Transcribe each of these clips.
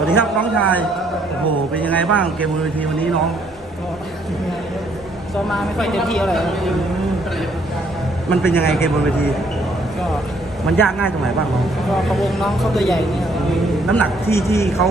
วัสดีครับน้องชาย โอ้โห เป็นยังไงบ้างเกมบนเวทีวันนี้น้องซ้อมมาไม่ค่อยเต็มที่เท่าไหร่ครับมันเป็นยังไงเกมบนเวที ก็มันยากง่ายตรงไหนบ้างน้องก็กระวงน้องเขาตัวใหญ่เนี่ยครับน้ำหนักที่ที่เขา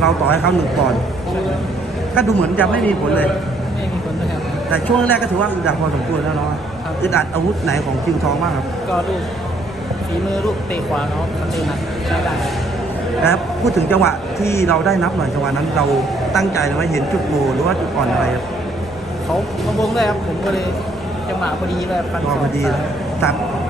เราต่อให้เขาหนึ่งปอนด์ก็ดูเหมือนจะไม่มีผลเลย ไม่มีผลนะครับ แต่ช่วงแรกก็ถือว่าอึดอัดพอสมควรแล้วเนาะครับ อึดอัดอาวุธไหนของคิงทองบ้างครับ ก็ลูกฝีมือลูกเตะขวาเขามันเดินหนักใช้ได้ แล้วพูดถึงจังหวะที่เราได้นับหน่อยจังหวะนั้นเราตั้งใจไหมเห็นจุดโหว่หรือว่าจุดอ่อนอะไรครับเขากระวงด้วยครับผมก็เลยจังหวะพอดีเลยฟันก็ศอกพอดีซ้านะยแต่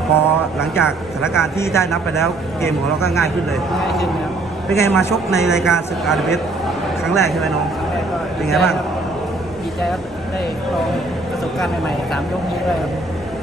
พอหลังจากสถานการณ์ที่ได้นับไปแล้วเกมของเราก็ง่ายขึ้นเลยง่ายขึ้นนะครับเป็นไงมาชกในรายการศึกอาร์เบสครั้งแรกใช่ไหมน้องครั้งแรกก็เป็นไงบ้างดีใจครับได้ลองประสบการณ์ใหม่ๆสามยกนี้ด้วยครับ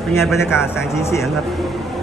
เป็นไงบรรยากาศแสงสีเสียงครับ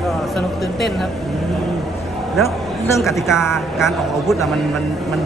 ก็สนุกตื่นเต้นครับ แล้วเรื่องกติกาการออกอาวุธอะมันมันมัน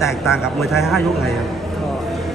แตกต่างกับมวยไทยห้ายกไงครับก็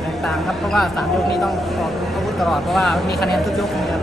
แตกต่างครับเพราะว่าสามยกนี้ต้องออกอาวุธตลอดเพราะว่ามีคะแนนทุกยกนะครับ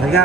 มันก็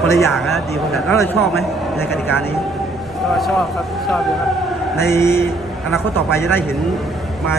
คนละอย่างนะดีคนละแล้วเราชอบไหมในกติกานี้ ก็ชอบครับชอบอยู่ครับ ในอนาคตต่อไปจะได้เห็นมา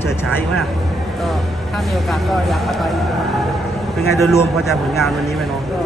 เฉิดฉายอีกไหมอะก็ถ้ามีโอกาสก็อยากมาต่อยครับเป็นไงโดยรวมพอใจผลงานวันนี้ไหมน้องก็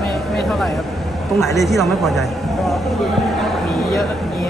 ไม่ไม่เท่าไหร่ครับ ตรงไหนเลยที่เราไม่พอใจก็มีเยอะมี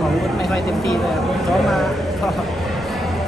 ของวุธไม่ค่อยเต็มที่เลยครับซ้อมมาก็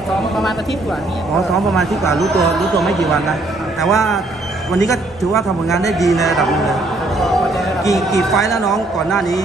ซ้อมมาประมาณอาทิตย์กว่านี้อ๋อซ้อมประมาณที่กว่ารู้ตัวรู้ตัวไม่กี่วันนะแต่ว่าวันนี้ก็ถือว่าทำผลงานได้ดีในระดับหนึงเลยก็พอใจระดับกี่กี่ไฟล์แล้วน้องก่อนหน้านี้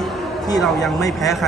ที่เรายังไม่แพ้ใคร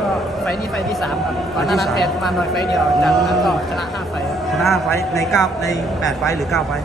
ก็ไฟล์นี้ไฟล์ที่สามครับก่อนหไฟล์ที่น้านั้นสามแพ้ประมาณหน่อยไฟล์เดียวจากนั้นก็ชนะห้าไฟล์ครับชนะห้าไฟล์ในเก้าในแปดไฟล์หรือเก้าไฟล์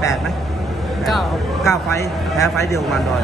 แปดไหม เก้าครับเก้าไฟล์แพ้ไฟล์เดียวประมาณดอย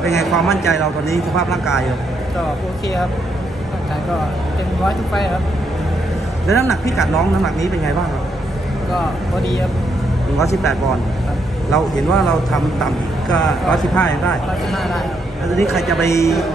เป็นไงความมั่นใจเราตอนนี้สภาพร่างกายเราก็โอเคครับร่างกายก็เต็มร้อยทุกไฟล์ครับ แล้วน้ำหนักพี่กัดน้องน้ำหนักนี้เป็นไงบ้างครับก็พอดีครับหนึ่งร้อยสิบแปดปอนด์ครับเราเห็นว่าเราทำต่ำก็ร้อยสิบห้ายังได้ ร้อยสิบห้าได้ครับแล้วตอนนี้ใครจะไป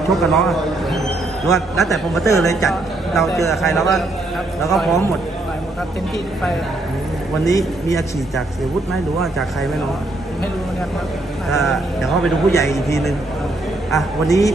ชกกับน้องอะหรือว่าแล้วแต่โปรโมเตอร์เลยจัดเราเจอใครเราก็เราก็พร้อมหมด ต่อยหมดครับเต็มที่ทุกไฟล์วันนี้มีอาชีพจากเสียวุฒิไหมหรือว่าจากใครไหมน้อง ไม่รู้เหมือนกันครับอ่าเดี๋ยวเข้าไปดูผู้ใหญ่อีกทีนึงอะวันนี้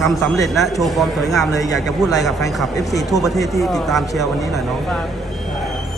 ทำสำเร็จและโชว์ความสวยงามเลยอยากจะพูดอะไรกับแฟนคลับ FC ทั่วประเทศที่ติดตามเชียร์วันนี้หน่อยน้องฝาก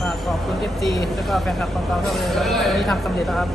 ฝากขอบคุณเอฟซีแล้วก็แฟนคลับของเราทุกคนเลยครับวันนี้ทำสำเร็จแล้วครับ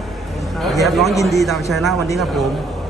เดี๋ยวน้องยินดีตามชัยนะวันนี้ครับผมค